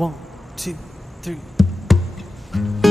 One, two, three.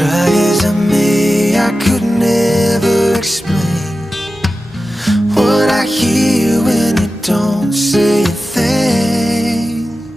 Try as I may, I could never explain what I hear when you don't say a thing.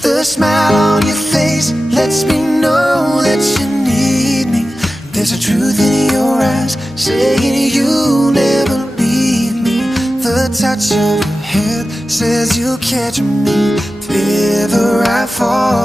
The smile on your face lets me know that you need me. There's a truth in your eyes saying you'll never leave me. The touch of your hand says you'll catch me if ever I fall.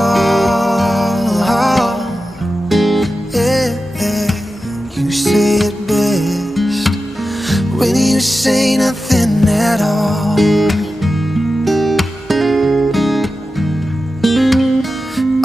You say nothing at all.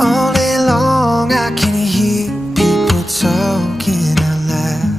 All day long, I can hear people talking out loud.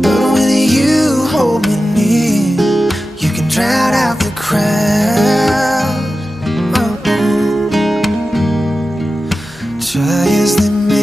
But when you hold me near, you can drown out the crowd. Oh. oh. Try as they may,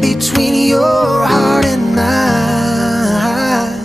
between your heart and mine.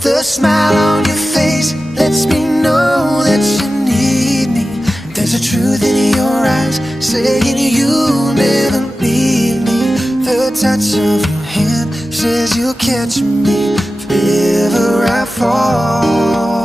The smile on your face lets me know that you need me. There's a truth in your eyes saying you'll never leave me. The touch of your hand says you'll catch me if ever I fall.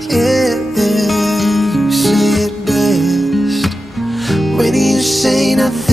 Yeah, you say it best when you say nothing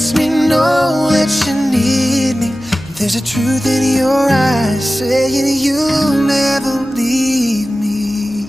lets me know that you need me. There's a truth in your eyes saying you'll never leave me.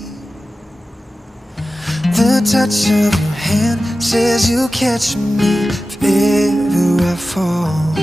The touch of your hand says you'll catch me if ever I fall.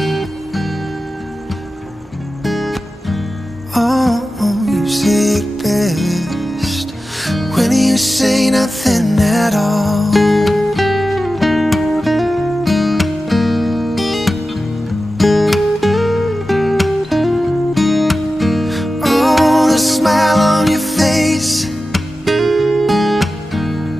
Oh,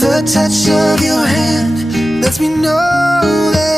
The touch of your hand lets me know